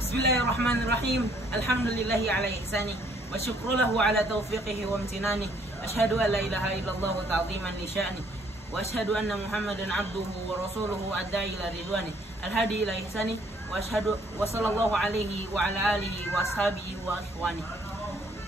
بسم الله الرحمن الرحيم الحمد لله على إحسانه والشكر له على توفيقه وامتنانه أشهد أن لا إله إلا الله تعظيما لشأنه وأشهد أن محمدا عبده ورسوله الداعي إلى رضوانه الهادي إلى إحسانه وأشهد وصلى الله عليه وعلى آله وأصحابه وإخوانه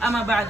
أما بعد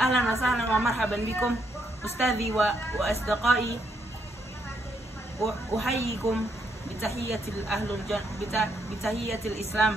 أهلا وسهلا ومرحبا بكم أستاذي وأصدقائي أحييكم بتحية الأهل الجنة بتحية الإسلام.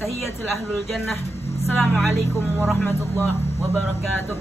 تحية الأهل الجنة. السلام عليكم ورحمة الله وبركاته.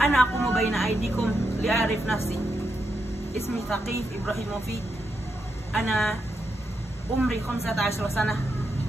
أنا أقوم بين أيديكم لأعرف نفسي. اسمي ثقيف إبراهيم وفيق أنا عمري 15 سنة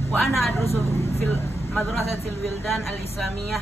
وأنا أدرس في مدرسة الولدان الإسلامية.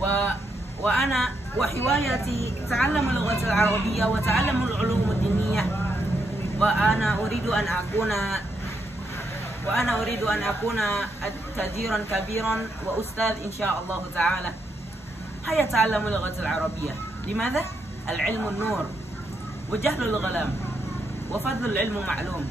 و وأنا وهوايتي تعلم اللغة العربية وتعلم العلوم الدينية. وأنا أريد أن أكون وأنا أريد أن أكون تديرا كبيرا وأستاذ إن شاء الله تعالى هيا تعلموا اللغة العربية لماذا؟ العلم النور وجهل الغلام وفضل العلم معلوم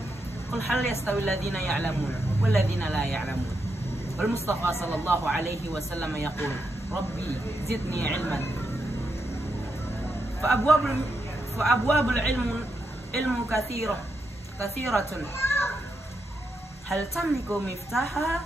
قل هل يستوي الذين يعلمون والذين لا يعلمون والمصطفى صلى الله عليه وسلم يقول ربي زدني علما فأبواب فأبواب العلم علم كثيرة كثيرة. هل تملك مفتاحها؟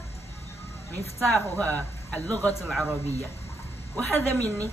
مفتاحها اللغة العربية. وهذا مني.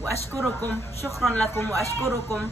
وأشكركم. شكرا لكم وأشكركم.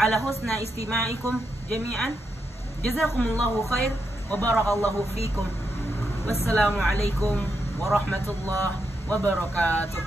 على حسن استماعكم جميعا. جزاكم الله خير وبارك الله فيكم. والسلام عليكم ورحمة الله وبركاته.